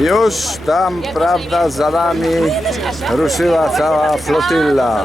Już tam, prawda, za nami ruszyła cała flotylla.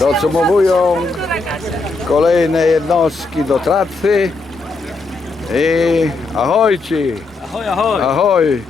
Documowują kolejne jednostki do tratwy. I ahoj ci, Ahoj, ahoj. ahoj.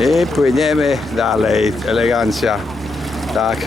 I płyniemy dalej, elegancja. Tak.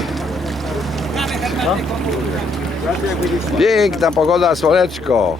Piękna pogoda, słoneczko.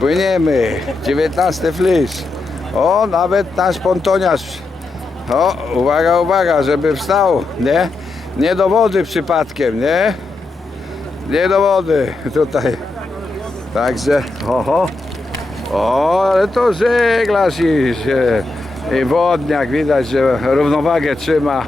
Płyniemy. 19 flis. O, nawet nasz pontoniarz. O, uwaga, uwaga, żeby wstał, nie? Nie do wody przypadkiem, nie? Nie do wody tutaj. Także, oho. O, ale to żeglarz i, i wodniak, widać, że równowagę trzyma.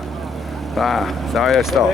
Tak, to jest to.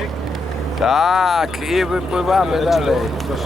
Tak, i wypływamy dalej.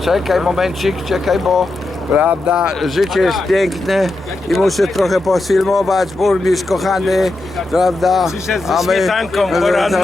Czekaj momencik, czekaj, bo prawda, życie jest piękne i muszę trochę posfilmować, burmistrz kochany, prawda? Przyszedł ze śmietanką poranną.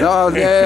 No nie,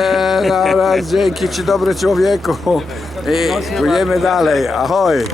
no, no, dzięki Ci dobry człowieku. I płyniemy dalej, ahoj.